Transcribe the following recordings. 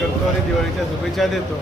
करतो आणि दिवाळीच्या शुभेच्छा देतो.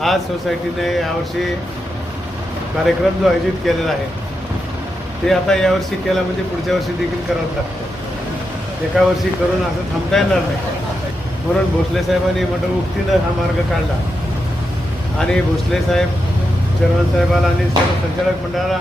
आज सोसायटीने यावर्षी कार्यक्रम जो आयोजित केलेला आहे ते आता यावर्षी केला म्हणजे पुढच्या वर्षी देखील करावं लागतं. एका वर्षी करून असं थांबता येणार नाही. म्हणून भोसले साहेबांनी मोठं उक्तीनं हा मार्ग काढला. आणि भोसले साहेब चेअरमन साहेबाला आणि सर्व संचालक मंडळाला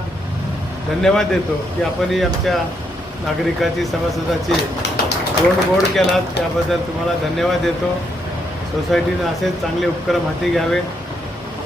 धन्यवाद देतो की आपणही आमच्या नागरिकाची सभासदाची गोड गोड केलात. त्याबद्दल तुम्हाला धन्यवाद देतो. सोसायटीनं असेच चांगले उपक्रम हाती घ्यावे.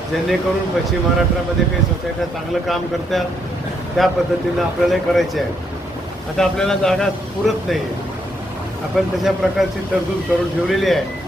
जेणेकरून पश्चिम महाराष्ट्रामध्ये काही सोसायट्या चांगलं काम करतात. त्या पद्धतीनं आपल्यालाही करायचे आहे. आता आपल्याला जागा पुरत नाही. आपण तशा प्रकारची तरतूद करून ठेवलेली आहे.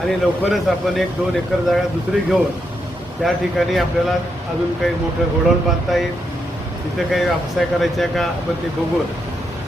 आणि लवकरच आपण एक दोन एकर जागा दुसरी घेऊन त्या ठिकाणी आपल्याला अजून काही मोठं गोडाऊन बांधता येईल. तिथं काही व्यवसाय करायचा आहे का? आपण ते बघून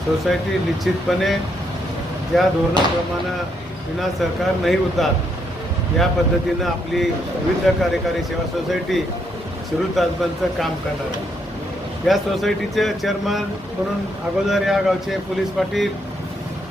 सोसायटी निश्चितपणे ज्या धोरणाप्रमाणे विना सरकार नाही होतात या पद्धतीनं आपली विविध कार्यकारी सेवा सोसायटी शिरू ताजबांचं काम करणार आहे. या सोसायटीचे चेअरमन म्हणून अगोदर या गावचे पोलीस पाटील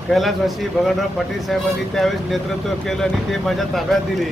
कैलासवासी भगवानराव पाटील साहेबांनी त्यावेळेस नेतृत्व केलं आणि ते माझ्या ताब्यात दिले.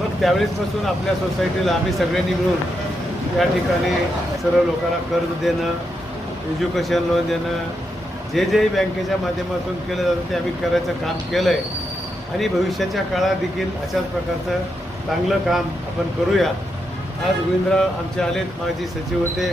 मग त्यावेळेसपासून आपल्या सोसायटीला आम्ही सगळ्यांनी मिळून या ठिकाणी सर्व लोकांना कर्ज देणं एज्युकेशन लोन देणं जे जे बँकेच्या माध्यमातून केलं जातं ते आम्ही करायचं काम केलं आहे आणि भविष्याच्या काळात देखील अशाच प्रकारचं चांगलं काम आपण करूया. आज गोविंदराव आमचे आलेत माजी सचिव होते.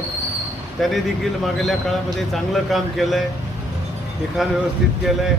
त्याने देखील मागल्या काळामध्ये चांगलं काम केलं आहे लिखाण व्यवस्थित केलं आहे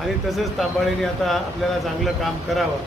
आणि तसंच तांबाळीने आता आपल्याला चांगलं काम करावं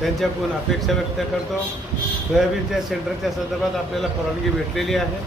त्यांच्याकडून अपेक्षा व्यक्त करतो. सोयाबीनच्या सेंटरच्या संदर्भात आपल्याला परवानगी भेटलेली आहे.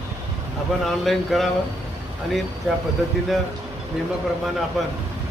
आपण ऑनलाईन करावं आणि त्या पद्धतीनं नियमाप्रमाणे आपण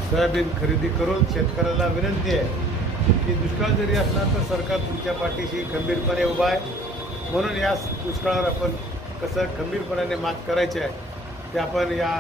सोयाबीन खरेदी करून शेतकऱ्याला विनंती आहे की दुष्काळ जरी असला तर सरकार तुमच्या पाठीशी खंबीरपणे उभा आहे. म्हणून या दुष्काळावर आपण कसं खंबीरपणाने मात करायची आहे ते आपण या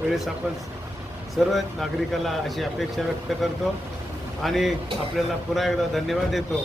वेळेस आपण सर्व नागरिकाला अशी अपेक्षा व्यक्त करतो आणि आपल्याला पुन्हा एकदा धन्यवाद देतो.